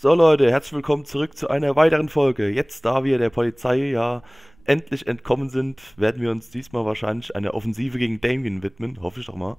So Leute, herzlich willkommen zurück zu einer weiteren Folge. Jetzt, da wir der Polizei ja endlich entkommen sind, werden wir uns diesmal wahrscheinlich einer Offensive gegen Damien widmen. Hoffe ich doch mal.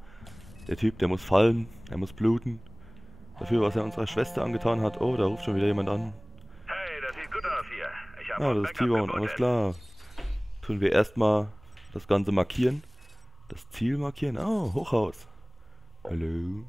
Der Typ, der muss fallen, er muss bluten. Dafür, was er unserer Schwester angetan hat. Oh, da ruft schon wieder jemand an. Hey, das sieht gut aus hier. Ich habe Ah, das ist T-Bone, alles klar. Tun wir erstmal das Ganze markieren. Das Ziel markieren. Oh, Hochhaus. Hallo.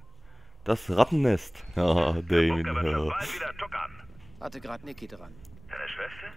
Das Rattennest. Ja, Damien. Da wird schon Ja. bald wieder tuckern. Hatte gerade Niki dran. Deine Schwester?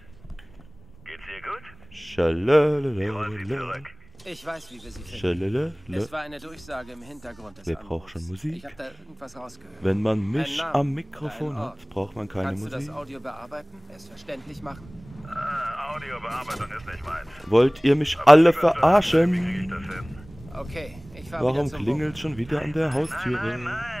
Geht's ihr gut? Wir holen sie Schalalala. zurück. Ich weiß, wie wir sie finden. Schalalala. Es war eine Durchsage im Hintergrund des Wer Anrufs. braucht schon Musik? Ich habe da irgendwas rausgehört. Wenn man mich Name, am Mikrofon hat, braucht man keine Kannst du das Musik. Audio bearbeiten? Es verständlich machen? Ah, Audiobearbeitung ist nicht meins. Wollt ihr mich Aber alle verarschen? das hin? Okay, ich Warum klingelt schon wieder an der Nein, Haustüre? nein, nein. Wir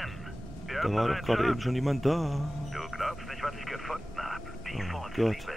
Da war doch gerade eben schon jemand da. Du glaubst nicht, was ich gefunden habe. Die Oh Gott. Nest.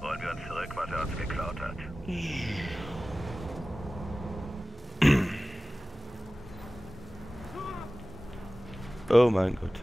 Holen wir uns zurück, was er uns geklaut hat. Oh mein Gott.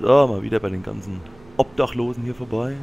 So, mal wieder bei den ganzen Obdachlosen hier vorbei.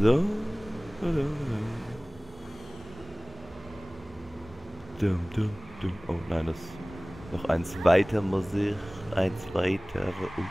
So. Dum, dum, dum. Oh nein, das noch eins weiter muss ich. Eins weiter. Oh.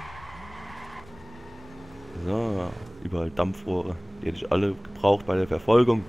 So, überall Dampfrohre. Die hätte ich alle gebraucht bei der Verfolgung.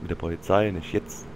Mit der Polizei, nicht jetzt.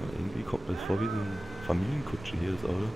Ja, irgendwie kommt mir das vor wie so eine Familienkutsche hier, das Auto.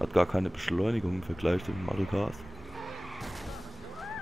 Hat gar keine Beschleunigung im Vergleich zu den Model Cars.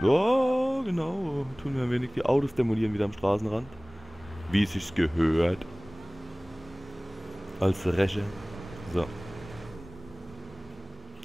Ja, genau. Tun wir ein wenig die Autos demolieren wieder am Straßenrand. Wie es sich gehört. Als Räche. So.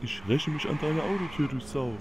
Ich räche mich an deiner Autotür, du Sau.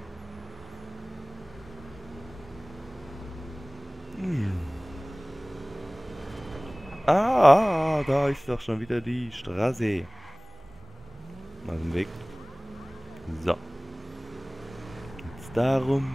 Hm. Ah, da ist doch schon wieder die Straße. Mal den Weg. So. Jetzt darum.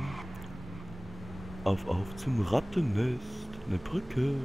Auf, auf zum Rattennest. Eine Brücke.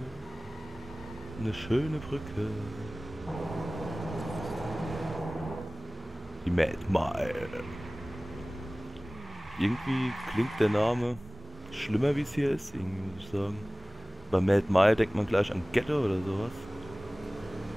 Eine schöne Brücke. Die Mad Mile. Irgendwie klingt der Name schlimmer, wie es hier ist. Irgendwie muss ich sagen. Bei Mad Mile denkt man gleich an Ghetto oder sowas.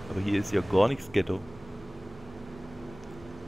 Aber hier ist ja gar nichts Ghetto.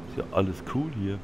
Ist ja alles cool hier.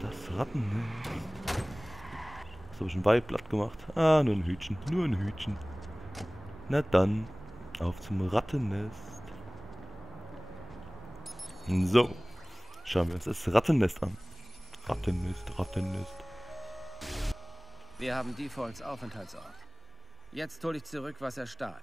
Das Rattennest. Was habe ich ein Weib gemacht? Ah, nur ein Hütchen. Nur ein Hütchen. Na dann, auf zum Rattennest. So. Schauen wir uns das Rattennest an. Rattennest, Rattennest. Wir haben Defaults Aufenthaltsort. Jetzt hole ich zurück, was er stahl.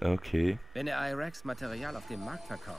Okay. Wenn er Iraqs Material auf dem Markt verkauft,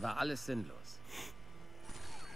war alles sinnlos.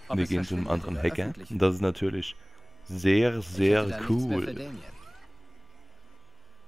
Ob wir gehen zu einem anderen Hacker. das ist natürlich sehr, sehr cool.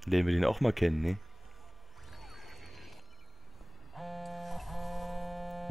Lernen wir den auch mal kennen, ne?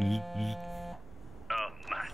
Oh Mann,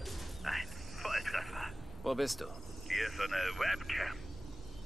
ein Volltreffer. Wo bist du? Hier ist so eine Webcam.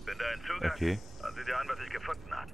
Bin da in Zugang? Okay. Und sieh dir an, was ich gefunden habe.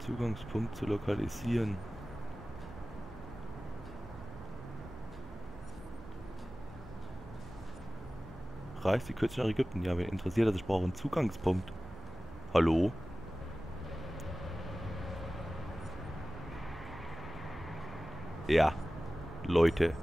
Zugangspunkt zu lokalisieren. Reist die kürzlich nach Ägypten? Ja, wer interessiert das? Ich brauche einen Zugangspunkt. Hallo? Ja, Leute.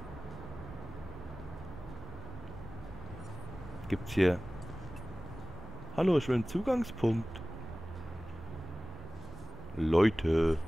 Gibt's hier... Hallo, ich will einen Zugangspunkt. Leute.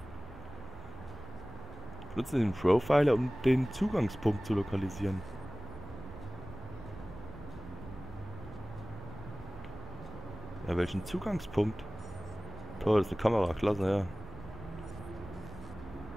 Nutzen den Profiler, um den Zugangspunkt zu lokalisieren. Ja, welchen Zugangspunkt? Toll, das ist eine Kamera, klasse, ja.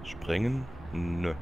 Sprengen? Nö.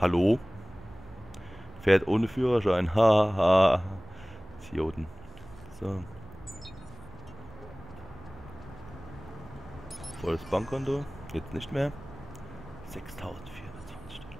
Hallo? Fährt ohne Führerschein. Haha. Idioten. So. Volles Bankkonto. Jetzt nicht mehr. 6420 Dollar.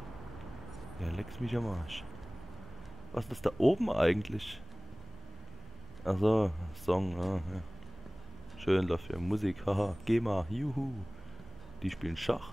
Ja, leck's mich am Arsch. Was ist das da oben eigentlich? Also, Song, ah, ja. Schön dafür. Musik, haha. GEMA, juhu. Die spielen Schach.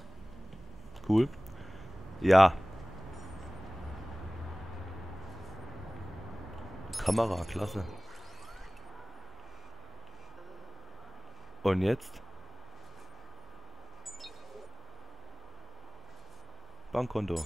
Cool. Ja. Kamera, klasse. Und jetzt? Bankkonto.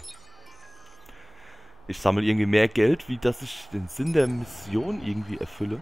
Ich sammle irgendwie mehr Geld, wie dass ich den Sinn der Mission irgendwie erfülle.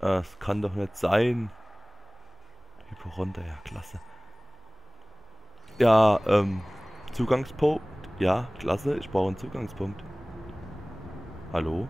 Das ah, kann doch nicht sein. Hyperonter, ja, klasse. Ja, ähm, Zugangspunkt. Ja, klasse, ich brauche einen Zugangspunkt. Hallo?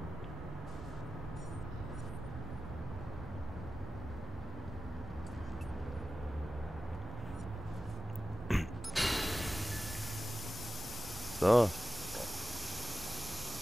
So.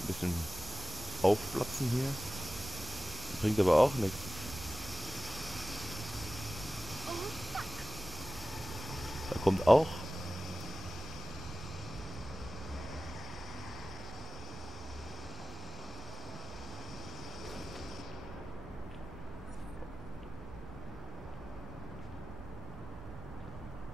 Ein bisschen aufplatzen hier. Bringt aber auch nichts. Da kommt auch.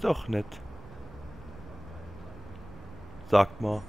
Doch nicht. Sagt mal.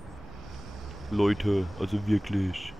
Leute, also wirklich.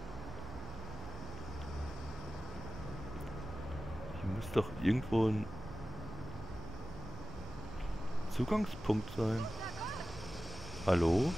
Hier muss doch irgendwo ein Zugangspunkt sein. Hallo?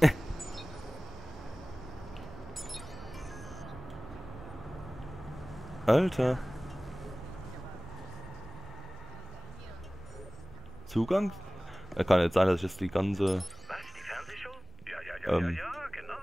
Alter. Zugang? Er kann jetzt sein, dass ich jetzt die ganze... Was, die Fernsehshow? Ja, ja, ja, ähm, ja, ja, genau.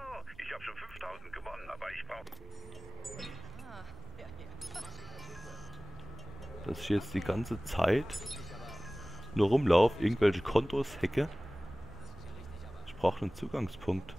Ich habe schon 5000 gewonnen, aber ich brauche... Dass ich jetzt die ganze Zeit nur rumlaufe, irgendwelche Kontos hacke. Ich brauche einen Zugangspunkt.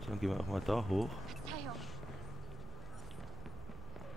So, dann gehen wir auch mal da hoch.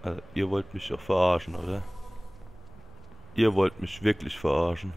Also, ihr wollt mich doch verarschen, oder? Ihr wollt mich wirklich verarschen.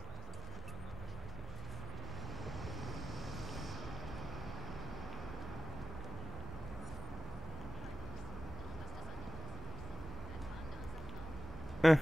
Äh,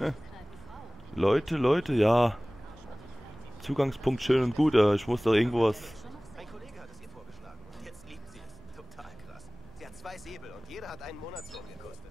äh. Leute, Leute, ja. Zugangspunkt schön und gut, aber ich muss doch irgendwo was... Mein Kollege hat es ihr vorgeschlagen. Jetzt liebt sie es. Total krass. Sie hat zwei Säbel und jeder hat einen Monatslohn gekostet.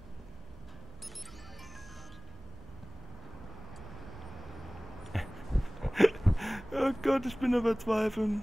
Oh Gott, ich bin aber zweifeln.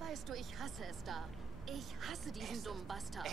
Weißt du, ich hasse es da. Ich hasse diesen dummen Bastard.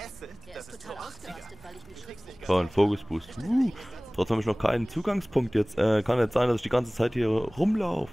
Der ist total ausgerastet, weil ich mich schriftlich... So, ein Fokusboost. Uh, trotzdem habe ich noch keinen Zugangspunkt jetzt. Äh, kann nicht sein, dass ich die ganze Zeit hier rumlaufe.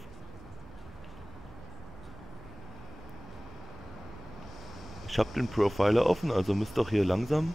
Ich habe den Profiler offen, also müsste doch hier langsam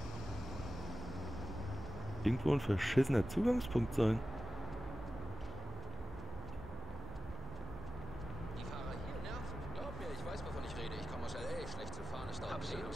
irgendwo ein verschissener Zugangspunkt sein.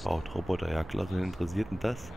Roboter, ja klasse, interessiert denn das?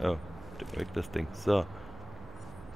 Ja, weg das Ding. So.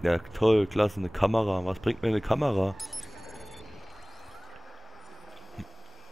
Ja, toll, klasse, eine Kamera. Was bringt mir eine Kamera?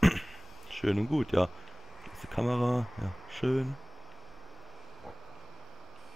schön und gut, ja. Diese Kamera, ja, schön.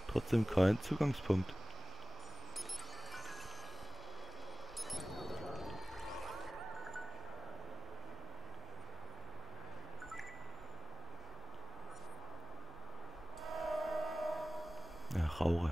Trotzdem kein Zugangspunkt.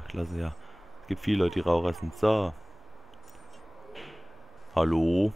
Klasse, ja. Es gibt viele Leute, die Raucher sind. So. Hallo?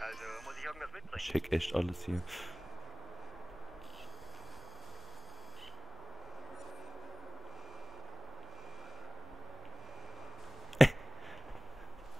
Also, muss ich irgendwas mitbringen? Ich check echt alles hier.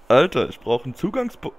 Alter, ich brauche einen Zugangspunkt.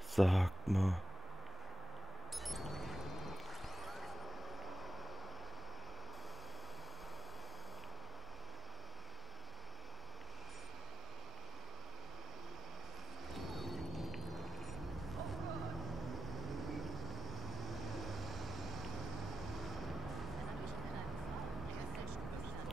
Sagt mal.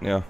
Ja.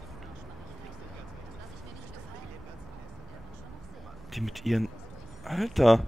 Die mit ihren... Alter.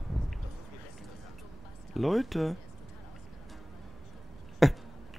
Leute.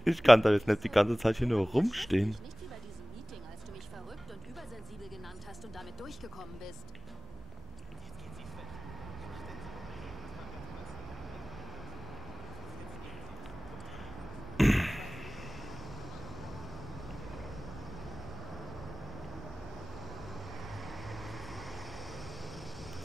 Ich kann da jetzt nicht die ganze Zeit hier nur rumstehen. Nicht wie bei diesem Meeting, als du mich verrückt und übersensibel genannt hast und damit durchgekommen bist.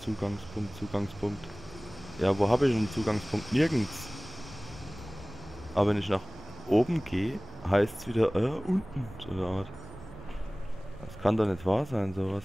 Zugangspunkt, Zugangspunkt. Ja, wo habe ich einen Zugangspunkt? Nirgends. Aber wenn ich nach oben gehe, heißt es wieder, äh, unten, so eine Art. Das kann doch nicht wahr sein, sowas.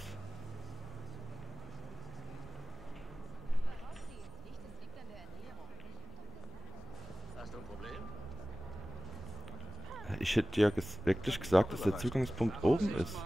Ich hätte ja ges wirklich gesagt, dass der Zugangspunkt oben ist.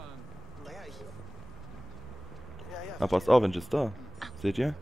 Na, passt auf, wenn ich jetzt da. Seht ihr?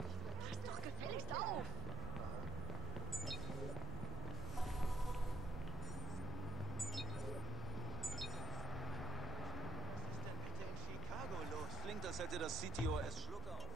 Als hätte das CTOS Schluck auf.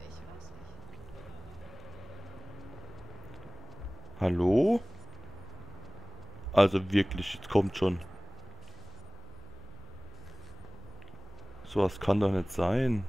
Ich weiß nicht. Hallo? Also wirklich, jetzt kommt schon. Sowas kann doch nicht sein.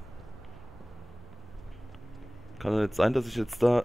Kann doch nicht sein, dass ich jetzt da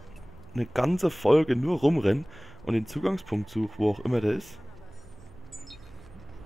eine ganze Folge nur rumrenne und den Zugangspunkt suche, wo auch immer der ist.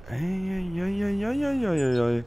Eieieiei.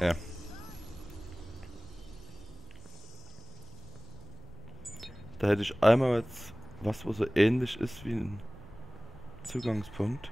Ja. Da hätte ich einmal jetzt was, wo so ähnlich ist wie ein Zugangspunkt.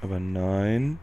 Aber nein.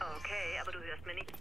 Okay, aber du hörst mir nicht.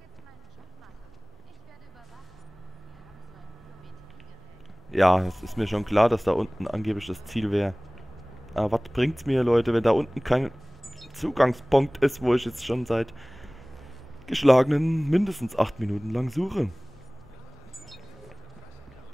jetzt meinen Job machen. Ich werde überwacht. Wir haben zwei biometriegeräte. Ja, es ist mir schon klar, dass da unten angeblich das Ziel wäre. Aber was bringt's mir, Leute, wenn da unten kein Zugangspunkt ist, wo ich jetzt schon seit geschlagenen mindestens acht Minuten lang suche?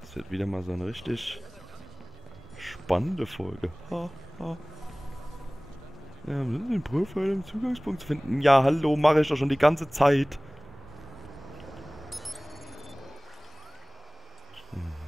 Das wird wieder mal so eine richtig spannende Folge. Ha, ha. Ja, wir den Profil im Zugangspunkt zu finden. Ja, hallo, mache ich doch schon die ganze Zeit.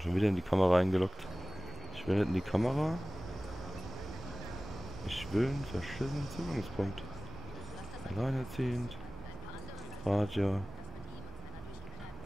Schon wieder in die Kamera eingeloggt. Ich will nicht in die Kamera. Ich will einen verschissenen Zugangspunkt. Alleinerziehend. Radio.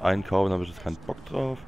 Einkaufen habe ich jetzt keinen Bock drauf.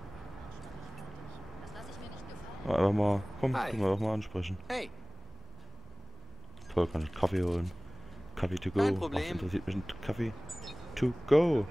Aber einfach mal, komm, Hi. können wir doch mal ansprechen. Hey, Toll, kann ich Kaffee holen. Kaffee to go. Kein Was Problem. interessiert mich ein Kaffee to go?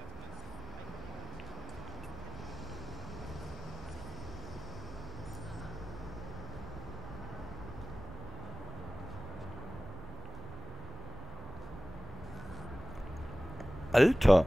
Alter!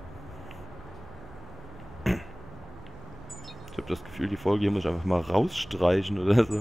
Ich habe das Gefühl, die Folge hier muss ich einfach mal rausstreichen oder so.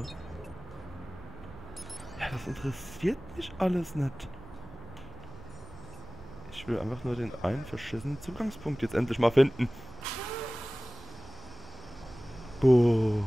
Ja, das interessiert mich alles nicht. Ich will einfach nur den einen verschissenen Zugangspunkt jetzt endlich mal finden. Boah.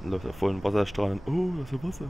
Dann läuft er voll in Wasserstrahlen. Oh, das ist Wasser.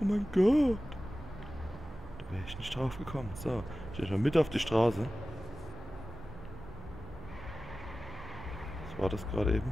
Oh mein Gott. Da wäre ich nicht drauf gekommen. So, ich stehe schon mit auf die Straße. War das gerade eben?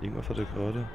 Irgendwas hatte gerade.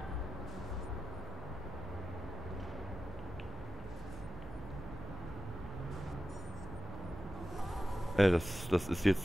Ey, das, das ist jetzt...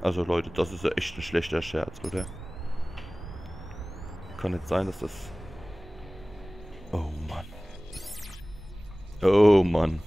Also Leute, das ist ja echt ein schlechter Scherz, oder? Kann nicht sein, dass das... Oh Mann. Oh Mann.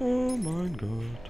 Oh mein Gott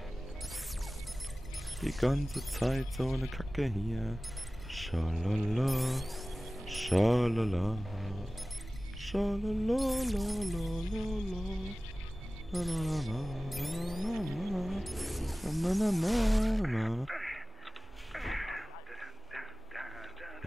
die ganze Zeit so eine Kacke hier. Schalala, schalala, schalala,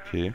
Okay.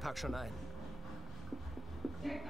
Pack schon ein. Die sind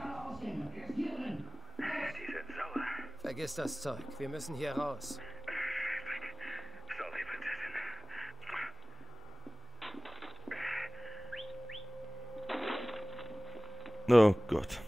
sauer. Vergiss das Zeug. Wir müssen hier raus. Sorry, Prinzessin. Oh Gott.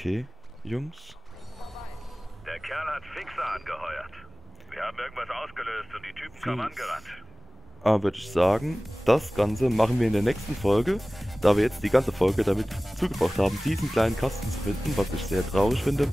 Okay, Jungs. Der Kerl hat Fixer angeheuert. Wir haben irgendwas ausgelöst und die Typen kamen angerannt. Aber würde ich sagen, das Ganze machen wir in der nächsten Folge, da wir jetzt die ganze Folge damit zugebracht haben, diesen kleinen Kasten zu finden, was ich sehr traurig finde.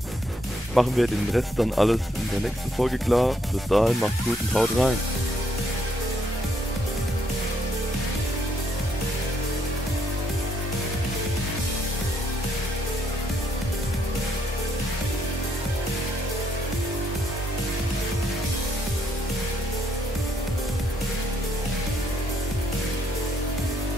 Machen wir den Rest dann alles in der nächsten Folge klar. Bis dahin, macht's gut und haut rein.